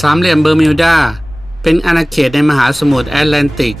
สามเหลี่ยมเบอร์มิวดา เป็นอาณาเขตในมหาสมุทรแอตแลนติก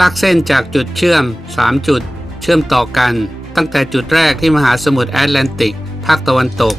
ลากเส้นจากจุดเชื่อม 3 จุด เชื่อมต่อกัน ตั้งแต่จุดแรกที่มหาสมุทรแอตแลนติก ภาคตะวันตก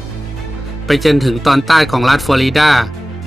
ไปจนถึงตอนใต้ของรัฐฟลอริดา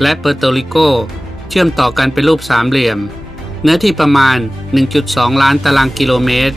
และเปอร์โตริโก เชื่อมต่อกันเป็นรูปสามเหลี่ยม เนื้อที่ประมาณ 1.2 ล้านตารางกิโลเมตร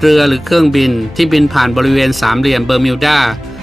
เรือหรือเครื่องบินที่บินผ่านบริเวณสามเหลี่ยมเบอร์มิวดา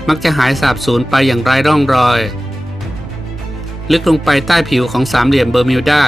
มักจะหายสาบสูญไปอย่างไร้ร่องรอย ลึกลงไปใต้ผิวของสามเหลี่ยมเบอร์มิวดา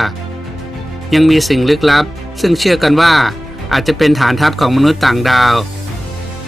ยังมีสิ่งลึกลับ ซึ่งเชื่อกันว่าอาจจะเป็นฐานทัพของมนุษย์ต่างดาว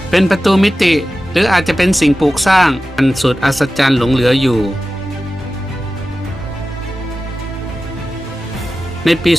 เป็นประตูมิติหรืออาจจะเป็นสิ่งปลูกสร้างอันสุดอัศจรรย์หลงเหลืออยู่ ในปี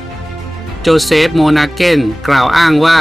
2010 โจเซฟโมนาเกนกล่าวอ้างว่า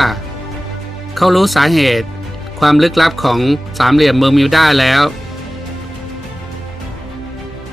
เขารู้สาเหตุ ความลึกลับของสามเหลี่ยมเบอร์มิวดาแล้ว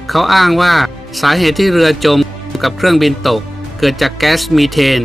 เขาอ้างว่าสาเหตุที่เรือจมกับเครื่องบินตก เกิดจากแก๊สมีเทน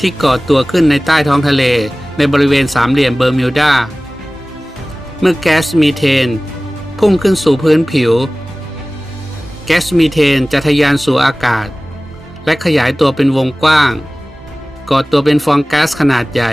ที่ก่อตัวขึ้นในใต้ท้องทะเลในบริเวณสามเหลี่ยมเบอร์มิวดา เมื่อแก๊สมีเทน พุ่งขึ้นสู่พื้นผิว แก๊สมีเทนจะทะยานสู่อากาศ และขยายตัวเป็นวงกว้าง ก่อตัวเป็นฟองแก๊สขนาดใหญ่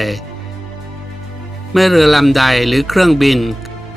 เมื่อเรือลำใดหรือเครื่องบิน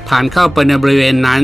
ผ่านเข้าไปในบริเวณนั้น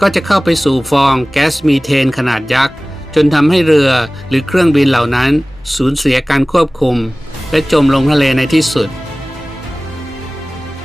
ก็จะเข้าไปสู่ฟองแก๊สมีเทนขนาดยักษ์ จนทำให้เรือหรือเครื่องบินเหล่านั้น สูญเสียการควบคุม และจมลงทะเลในที่สุด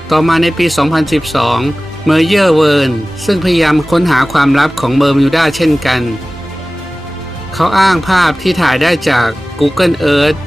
ต่อมาในปี 2012 เมอร์เยอร์เวิร์นซึ่งพยายามค้นหาความลับของเบอร์มิวดาเช่นกัน เขาอ้างภาพที่ถ่ายได้จาก Google Earth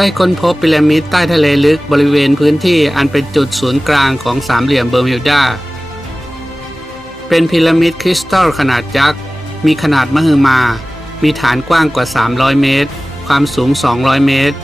ได้ค้นพบพีระมิดใต้ทะเลลึกบริเวณพื้นที่อันเป็นจุดศูนย์กลางของสามเหลี่ยมเบอร์มิวดา เป็นพีระมิดคริสตัลขนาดยักษ์ มีขนาดมหึมา มีฐานกว้างกว่า 300 เมตร ความสูง 200 เมตร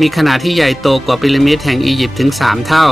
มีขนาดที่ใหญ่โตกว่าพีระมิดแห่งอียิปต์ถึง 3 เท่า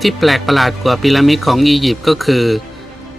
ที่แปลกประหลาดกว่าพีระมิดของอียิปต์ก็คือ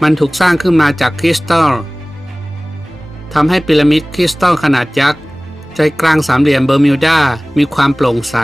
มันถูกสร้างขึ้นมาจากคริสตัลทำให้พีระมิดคริสตัลขนาดยักษ์ ใจกลางสามเหลี่ยมเบอร์มิวดา มีความโปร่งใส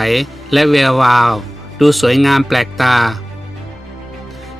และแวววาว ดูสวยงามแปลกตา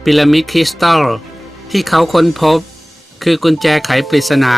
พีระมิดคริสตัลที่เขาค้นพบ คือกุญแจไขปริศนา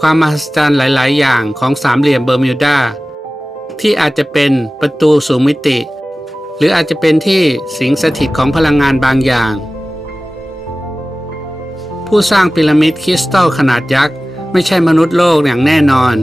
ความมหัศจรรย์หลาย ๆ อย่างของสามเหลี่ยมเบอร์มิวดา ที่อาจจะเป็นประตูสู่มิติ หรืออาจจะเป็นที่สิงสถิตของพลังงานบางอย่าง ผู้สร้างพีระมิดคริสตัลขนาดยักษ์ ไม่ใช่มนุษย์โลกอย่างแน่นอน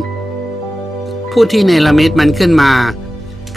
ผู้ที่เนรมิตมันขึ้นมา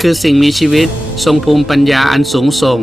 คือสิ่งมีชีวิตทรงภูมิปัญญาอันสูงส่ง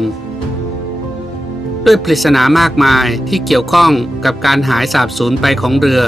ด้วยปริศนามากมายที่เกี่ยวข้องกับการหายสาบสูญไปของเรือ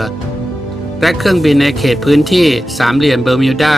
และเครื่องบินในเขตพื้นที่สามเหลี่ยมเบอร์มิวดา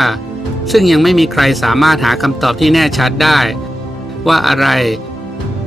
ซึ่งยังไม่มีใครสามารถหาคำตอบที่แน่ชัดได้ ว่าอะไร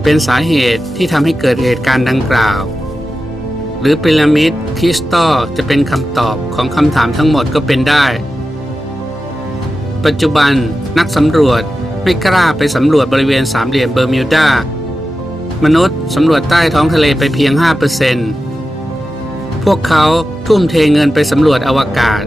เป็นสาเหตุที่ทำให้เกิดเหตุการณ์ดังกล่าว หรือพีระมิดคริสตัลจะเป็นคำตอบของคำถามทั้งหมดก็เป็นได้ ปัจจุบันนักสำรวจไม่กล้าไปสำรวจบริเวณสามเหลี่ยมเบอร์มิวดามนุษย์สำรวจใต้ท้องทะเลไปเพียง 5%พวกเขาทุ่มเทเงินไปสำรวจอวกาศ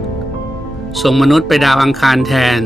ส่งมนุษย์ไปดาวอังคารแทน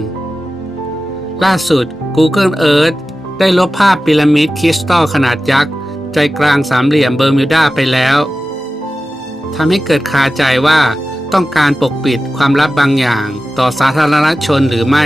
ล่าสุด Google Earth ได้ลบภาพพีระมิดคริสตัลขนาดยักษ์ใจกลางสามเหลี่ยมเบอร์มิวดาไปแล้วทำให้เกิดคาใจว่า ต้องการปกปิดความลับบางอย่างต่อสาธารณชนหรือไม่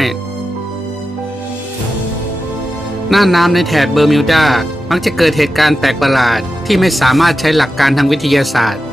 หน้าน้ำในแถบเบอร์มิวดา มักจะเกิดเหตุการณ์แปลกประหลาดที่ไม่สามารถใช้หลักการทางวิทยาศาสตร์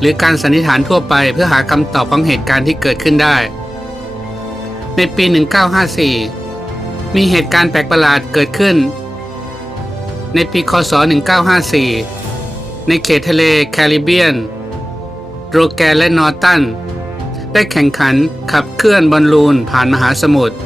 หรือการสันนิษฐานทั่วไปเพื่อหาคำตอบของเหตุการณ์ที่เกิดขึ้นได้ ในปี 1954 มีเหตุการณ์แปลกประหลาดเกิดขึ้น ในปี คศ 1954 ในเขตทะเลแคริบเบียน โรแกนและนอร์ตัน ได้แข่งขันขับเคลื่อนบอลลูนผ่านมหาสมุทร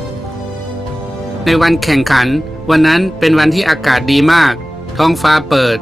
ในวันแข่งขันวันนั้นเป็นวันที่อากาศดีมาก ท้องฟ้าเปิด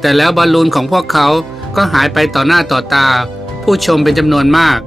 แต่แล้วบอลลูนของพวกเขาก็หายไปต่อหน้าต่อตา ผู้ชมเป็นจำนวนมาก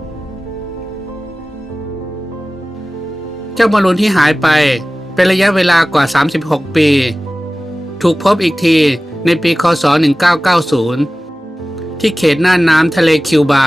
เจ้าบอลลูนที่หายไปเป็นระยะเวลากว่า 36 ปี ถูกพบอีกทีในปีคศ 1990 ที่เขตหน่าน้ำทะเลคิวบา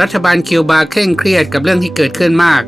รัฐบาลคิวบาเคร่งเครียดกับเรื่องที่เกิดขึ้นมาก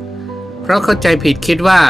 เพราะเข้าใจผิดคิดว่า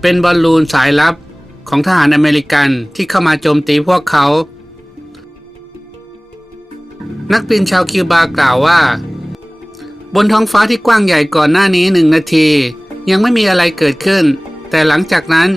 เป็นบอลลูนสายลับของทหารอเมริกันที่เข้ามาโจมตีพวกเขา นักบินชาวคิวบากล่าวว่า บนท้องฟ้าที่กว้างใหญ่ก่อนหน้านี้หนึ่งนาที ยังไม่มีอะไรเกิดขึ้น แต่หลังจากนั้น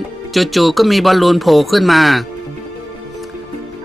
จู่ๆก็มีบอลลูนโผล่ขึ้นมา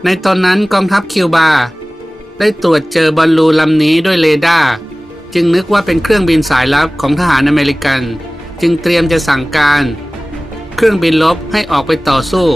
ในตอนนั้นกองทัพคิวบา ได้ตรวจเจอบอลลูลำนี้ด้วยเรดาร์จึงนึกว่าเป็นเครื่องบินสายลับของทหารอเมริกัน จึงเตรียมจะสั่งการ เครื่องบินลบให้ออกไปต่อสู้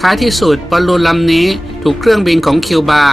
ท้ายที่สุดบอลลูนลำนี้ถูกเครื่องบินของคิวบา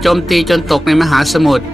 โจมตีจนตกในมหาสมุทร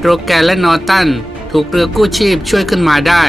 โรแกนและนอตันถูกเรือกู้ชีพช่วยขึ้นมาได้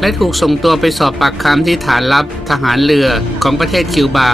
และถูกส่งตัวไปสอบปากคำที่ฐานลับทหารเรือของประเทศคิวบา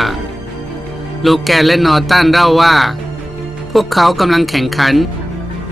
ลูแกนและนอร์ตันเล่าว่า พวกเขากำลังแข่งขัน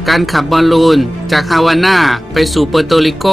การขับบอลลูนจากฮาวาน่าไปสู่เปอร์โตริโก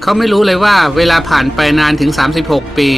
เขาไม่รู้เลยว่าเวลาผ่านไปนานถึง 36 ปี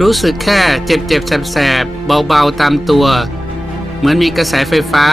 รู้สึกแค่เจ็บๆแสบๆเบาๆตามตัว เหมือนมีกระแสไฟฟ้า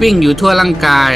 วิ่งอยู่ทั่วร่างกาย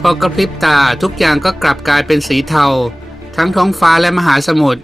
พอกระพริบตาทุกอย่างก็กลับกลายเป็นสีเทา ทั้งท้องฟ้าและมหาสมุทร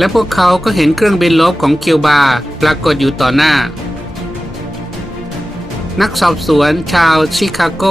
และพวกเขาก็เห็นเครื่องบินลบของคิวบาปรากฏอยู่ต่อหน้า นักสอบสวนชาวชิคาโก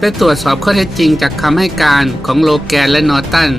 ได้ตรวจสอบข้อเท็จจริงจากคำให้การของโลแกนและนอร์ตัน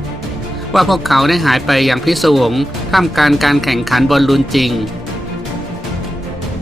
ว่าพวกเขาได้หายไปอย่างพิศวงท่ามกลารการแข่งขันบอลลูนจริง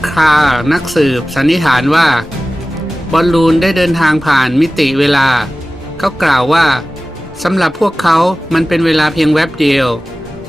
คาร์นักสืบสันนิษฐานว่า บอลลูนได้เดินทางผ่านมิติเวลา เขากล่าวว่าสำหรับพวกเขามันเป็นเวลาเพียงแวบเดียว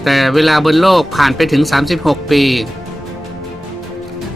แต่เวลาบนโลกผ่านไปถึง 36 ปี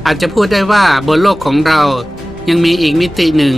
อาจจะพูดได้ว่าบนโลกของเรายังมีอีกมิติหนึ่ง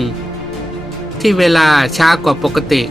ที่เวลาช้ากว่าปกติ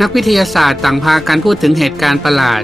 นักวิทยาศาสตร์ต่างพากันพูดถึงเหตุการณ์ประหลาด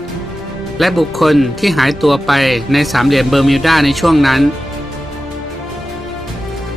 และบุคคลที่หายตัวไปในสามเหลี่ยมเบอร์มิวดาในช่วงนั้น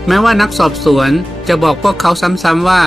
แม้ว่านักสอบสวนจะบอกพวกเขาซ้ำๆว่า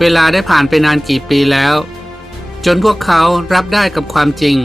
เวลาได้ผ่านไปนานกี่ปีแล้ว จนพวกเขารับได้กับความจริง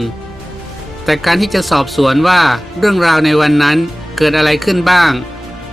แต่การที่จะสอบสวนว่าเรื่องราวในวันนั้นเกิดอะไรขึ้นบ้าง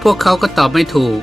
พวกเขาก็ตอบไม่ถูก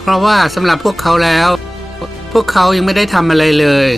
เพราะว่าสำหรับพวกเขาแล้ว พวกเขายังไม่ได้ทำอะไรเลย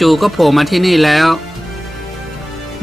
จู่ๆก็โผล่มาที่นี่แล้ว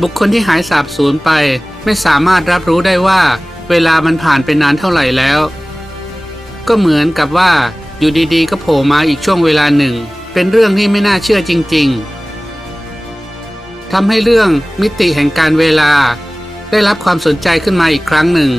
บุคคลที่หายสาบสูญไปไม่สามารถรับรู้ได้ว่าเวลามันผ่านไปนานเท่าไหร่แล้ว ก็เหมือนกับว่าอยู่ดีๆ ก็โผล่มาอีกช่วงเวลาหนึ่ง เป็นเรื่องที่ไม่น่าเชื่อจริง ๆทำให้เรื่องมิติแห่งการเวลาได้รับความสนใจขึ้นมาอีกครั้งหนึ่ง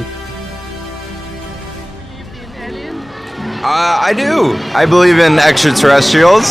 Uh, I do. I believe in extraterrestrials.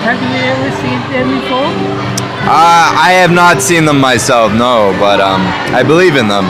Have you ever seen them before? Uh, I have not seen them myself, no, but um, I believe in them.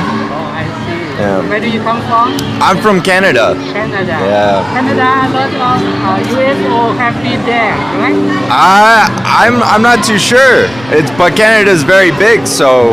I. Yeah. Where do you come from? I'm from Canada. Canada. Yeah. Canada, a lot of uh, UFO have been there, right? Uh, I'm I'm not too sure. It's but Canada is very big, so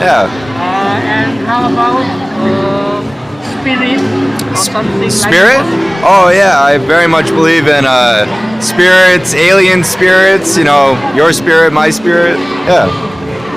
yeah. Uh, and how about uh, spirit or something Spirit? like? Oh yeah, I very much believe in uh, spirits, alien spirits. You know, your spirit, my spirit. Yeah.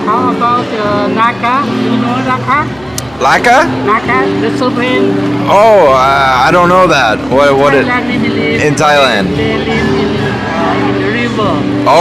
How about uh, Naka? You know Naka? Laka? Naka, the sovereign. Oh, uh, I don't know that. What what it? Thailand, we believe in Thailand. They live in, uh, in the river.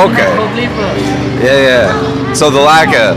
Okay. Yeah, yeah. So the Laka.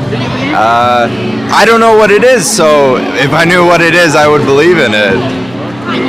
Uh, I don't know what it is, so if I knew what it is, I would believe in it.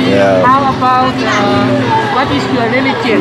Yeah. How about uh, what is your religion?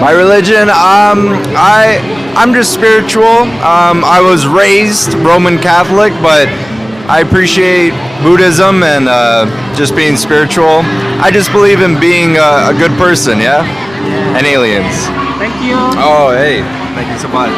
My religion, um, I I'm just spiritual. Um, I was raised Roman Catholic, but I appreciate Buddhism and uh, just being spiritual. I just believe in being a, a good person, yeah, and aliens. Thank you. Oh, hey, thank you so much.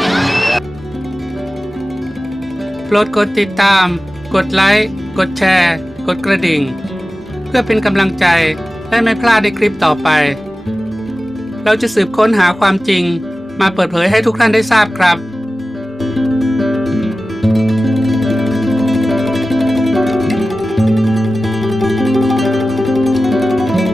โปรดกดติดตาม กดไลค์ กดแชร์ กดกระดิ่ง เพื่อเป็นกำลังใจและไม่พลาดในคลิปต่อไป เราจะสืบค้นหาความจริง มาเปิดเผยให้ทุกท่านได้ทราบครับ